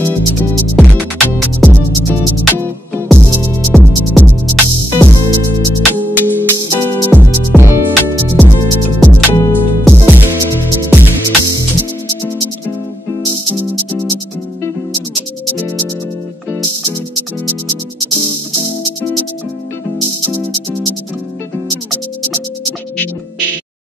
Thank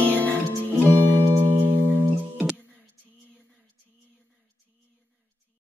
me